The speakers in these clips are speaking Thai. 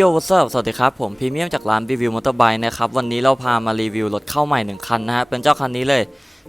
โยวัสสวัสดีครับ ผมพรีเมียมจากร้านรีวิวมอเตอร์ไบค์นะครับ วันนี้เราพามารีวิวรถเข้าใหม่ 1 คันนะฮะ เป็นเจ้าคันนี้เลย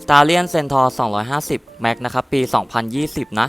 Stallion Centaur 250 Max นะครับ ปี 2020 นะ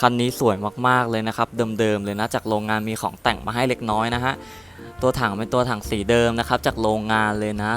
คันนี้สวยมาก ๆ เลยนะครับ เดิม ๆ เลยนะ จากโรงงานมีของแต่งมาให้เล็กน้อยนะฮะ ตัวถังเป็นตัวถังสีเดิมนะครับ จากโรงงานเลยนะ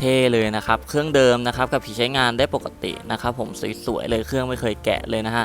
เท่ๆเลยนะครับ เครื่องเดิมนะครับกับผีใช้งานได้ปกตินะครับผมสวยๆเลยเครื่องไม่เคยแกะเลยนะฮะ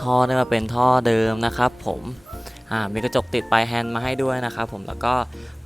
ท่อได้มาเป็นท่อเดิมนะครับผม มีกระจกติดปลายแฮนด์มาให้ด้วยนะครับผมแล้วก็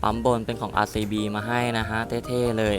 ปั๊มบนเป็นของ RCB มาให้นะฮะเท่ๆเลย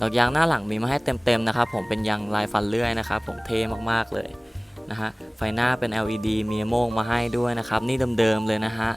ดอกยางหน้าหลังมีมาให้เต็มๆนะครับผมเป็นยางลายฟันเลื่อยนะครับผมเท่มากๆเลยนะฮะไฟหน้าเป็น LED มีโมงมาให้ด้วยนะครับนี่เดิมๆเลยนะฮะ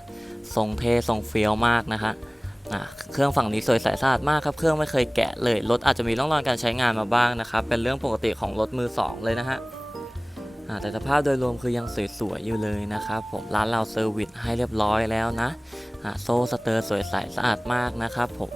ทรงเท่ทรงเฟี้ยวมากนะฮะเครื่องฝั่งนี้สวยใสสะอาดมากครับ เครื่องไม่เคยแกะเลย รถอาจจะมีร่องรอยการใช้งานมาบ้างนะครับ เป็นเรื่องปกติของรถมือสองเลยนะฮะ แต่สภาพโดยรวมคือยังสวยๆอยู่เลยนะครับผมร้านเราเซอร์วิสให้เรียบร้อยแล้วนะโซ่สเตอร์สวยใสสะอาดมากนะครับผม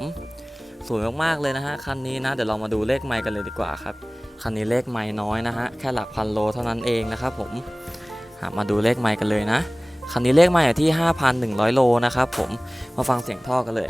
สวยมากๆเลยนะฮะคันนี้นะเดี๋ยวเรามาดูเลขไมล์กันเลยดีกว่าครับคันนี้เลขไมล์น้อยนะฮะแค่หลักพันโลเท่านั้นเองนะครับผมมาดูเลขไมล์กันเลยนะคันนี้เลขไมล์อยู่ที่ 5,100 โลนะครับผมมาฟังเสียงท่อกันเลย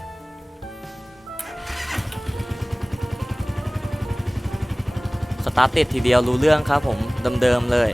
สตาร์ทติดทีเดียวรู้เรื่องครับผมเดิมๆเลย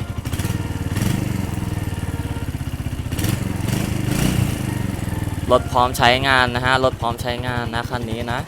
รถพร้อมใช้งานนะฮะ รถพร้อมใช้งานนะคันนี้นะ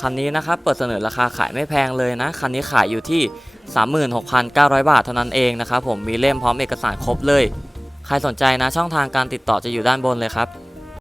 คันนี้นะครับเปิดเสนอราคาขายไม่แพงเลยนะ คันนี้ขายอยู่ที่ 36,900 บาทเท่านั้นเองนะครับผมมีเล่มพร้อมเอกสารครบเลย ใครสนใจนะช่องทางการติดต่อจะอยู่ด้านบนเลยครับ